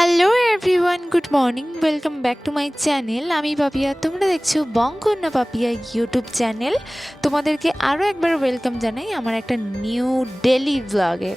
Hello everyone good morning welcome back to my channel আমি পাপিয়া তোমরা দেখছ বঙ্কন্যা পাপিয়া ইউটিউব চ্যানেল তোমাদেরকে আরও একবার ওয়েলকাম জানাই আমার একটা নিউ ডেলি ব্লগে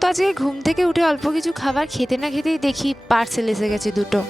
তো আজকে ঘুম থেকে উঠে অল্প কিছু খাবার খেতে না খেতেই দেখি পার্সেল এসে গেছে দুটো।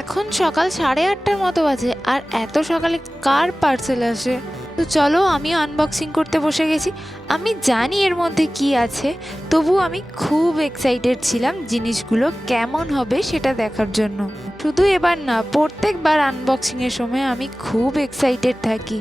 এখন সকাল সাড়ে আটটার মতো বাজে, আর এত সকালে কার পার্সেল আসে? তো চলো, আমিও আনবক্সিং করতে বসে গেছি। আমি জানি এর মধ্যে কি আছে তবু আমি খুব এক্সাইটেড ছিলাম জিনিসগুলো কেমন হবে সেটা দেখার জন্য। শুধু এবার না, প্রত্যেকবার আনবক্সিংয়ের সময় আমি খুব এক্সাইটেড থাকি।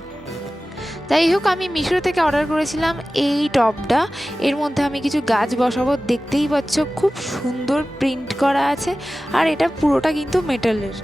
যাই হোক, আমি মিশো থেকে অর্ডার করেছিলাম এই টপটা। এর মধ্যে আমি কিছু গাছ বসাবো, দেখতেই পাচ্ছ, খুব সুন্দর প্রিন্ট করা আছে। আর এটা পুরোটা কিন্তু মেটালের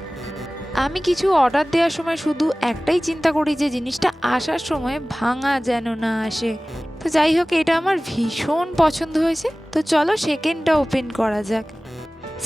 আমি কিছু অর্ডার দেওয়ার সময় শুধু একটাই চিন্তা করি যে জিনিসটা আসার সময় ভাঙা যেন না আসে। তো যাই হোক, এটা আমার ভীষণ পছন্দ হয়েছে। তো চলো সেকেন্ডটা ওপেন করা যাক।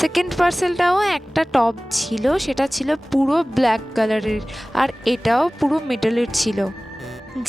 সেকেন্ড পার্সেলটাও একটা টপ ছিল, সেটা ছিল পুরো ব্ল্যাক কালারের আর এটাও পুরো মেটালের ছিল।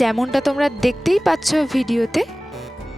যেমনটা তোমরা দেখতেই পাচ্ছ ভিডিওতে।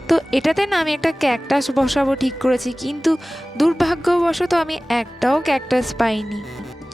তো এটাতে না আমি একটা ক্যাকটাস বসাবো ঠিক করেছি, কিন্তু দুর্ভাগ্যবশত আমি একটাও ক্যাকটাস পাইনি।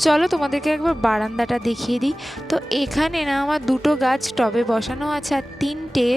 চলো তোমাদেরকে একবার বারান্দাটা দেখিয়ে দিই। তো এখানে না আমার দুটো গাছ টবে বসানো আছে আর তিনটে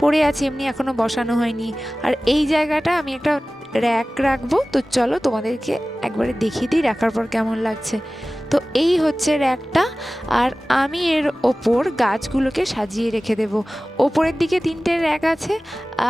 পড়ে আছে, এমনি এখনও বসানো হয়নি। আর এই জায়গাটা আমি একটা র্যাক রাখব। তো চলো তোমাদেরকে একবারে দেখিয়ে দিই রাখার পর কেমন লাগছে। তো এই হচ্ছে র্যাকটা আর আমি এর ওপর গাছগুলোকে সাজিয়ে রেখে দেব। ওপরের দিকে তিনটে র্যাক আছে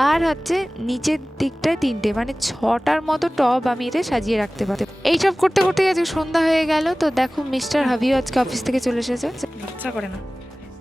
আর হচ্ছে নিচের দিকটায় তিনটে মানে ছটার মতো টব আমি এতে সাজিয়ে রাখতে পারি এইসব করতে করতে আজকে সন্ধ্যা হয়ে গেল। তো দেখো মিস্টার হাবিও আজকে অফিস থেকে চলে এসেছে। ইচ্ছা করে না।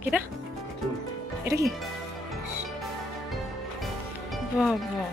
কিটা এটা কি? বাবা।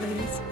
ভালো লেগেছে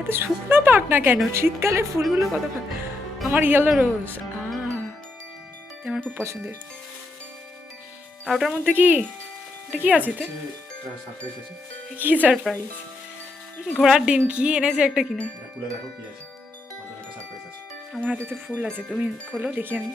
এত শুকনো পাক না কেন? শীতকালে ফুলগুলো কত ভালো। আমার ইয়েলো রোজ আমার খুব পছন্দের। আর ওটার মধ্যে কি? এটা কি আছে আছে কি সারপ্রাইজ ঘোড়ার ডিম কি এনেছে একটা কিনে? আমার হাতে তো ফুল আছে, তুমি খোলো, দেখি আমি।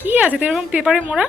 কি আছে তো? এরকম পেপারে মোড়া?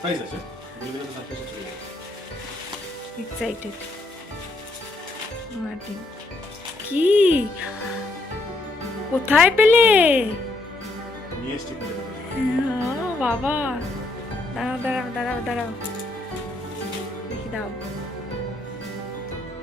সারপ্রাইজ আছে এক্সাইটেড ঘোড়ার কি? কোথায় পেলে? নিয়ে এসছি বাবা। দাঁড়াও দাঁড়াও দাঁড়াও দাঁড়াও। দেখি দাও।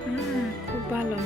হুম খুব ভালো।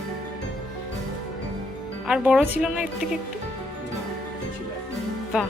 আর বড় ছিল না এর থেকে একটু? বাহ।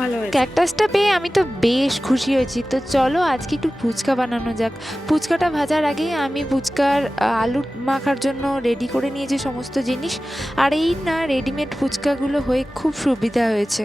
ভালো ক্যাকটাসটা পেয়ে আমি তো বেশ খুশি হয়েছি। তো চলো আজকে একটু ফুচকা বানানো যাক। ফুচকাটা ভাজার আগেই আমি ফুচকার আলু মাখার জন্য রেডি করে নিয়েছি সমস্ত জিনিস। আর এই না রেডিমেড ফুচকাগুলো হয়ে খুব সুবিধা হয়েছে।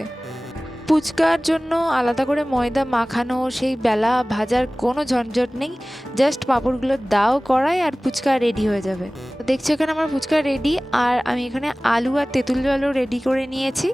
ফুচকার জন্য আলাদা করে ময়দা মাখানো, সেই বেলা ভাজার কোনো ঝঞ্ঝট নেই। জাস্ট পাঁপড়গুলো দাও করাই আর ফুচকা রেডি হয়ে যাবে। দেখছ এখানে আমার ফুচকা রেডি আর আমি এখানে আলু আর তেঁতুল জলও রেডি করে নিয়েছি।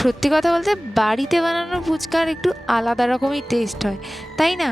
সত্যি কথা বলতে বাড়িতে বানানো ফুচকার একটু আলাদা রকমই টেস্ট হয়, তাই না?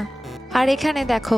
আর এখানে দেখো,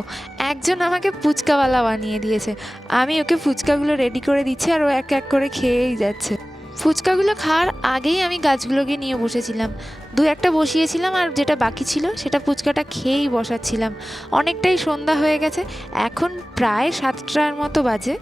একজন আমাকে ফুচকাওয়ালা বানিয়ে দিয়েছে। আমি ওকে ফুচকাগুলো রেডি করে দিচ্ছি আর ও এক এক করে খেয়েই যাচ্ছে। ফুচকাগুলো খাওয়ার আগেই আমি গাছগুলোকে নিয়ে বসেছিলাম। দু একটা বসিয়েছিলাম আর যেটা বাকি ছিল সেটা ফুচকাটা খেয়েই বসাচ্ছিলাম। অনেকটাই সন্ধ্যা হয়ে গেছে, এখন প্রায় সাতটার মতো বাজে।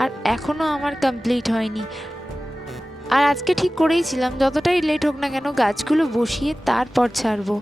আর এখনও আমার কমপ্লিট হয়নি। আর আজকে ঠিক করেইছিলাম যতটাই লেট হোক না কেন গাছগুলো বসিয়ে তারপর ছাড়বো।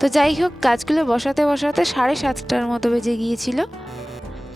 তো যাই হোক, গাছগুলো বসাতে বসাতে সাড়ে সাতটার মতো বেজে গিয়েছিল।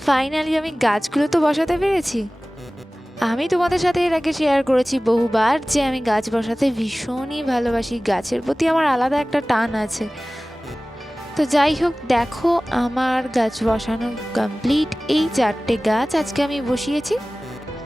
ফাইনালি আমি গাছগুলো তো বসাতে পেরেছি। আমি তোমাদের সাথে এর আগে শেয়ার করেছি বহুবার যে আমি গাছ বসাতে ভীষণই ভালোবাসি। গাছের প্রতি আমার আলাদা একটা টান আছে। তো যাই হোক, দেখো আমার গাছ বসানো কমপ্লিট এই চারটে গাছ আজকে আমি বসিয়েছি।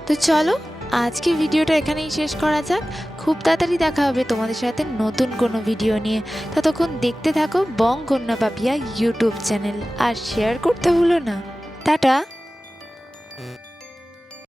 তো চলো আজকে ভিডিওটা এখানেই শেষ করা যাক। খুব তাড়াতাড়ি দেখা হবে তোমাদের সাথে নতুন কোনো ভিডিও নিয়ে। ততক্ষণ দেখতে থাকো বং কন্যা পাপিয়া ইউটিউব চ্যানেল। আর শেয়ার করতে ভুলো না। টাটা।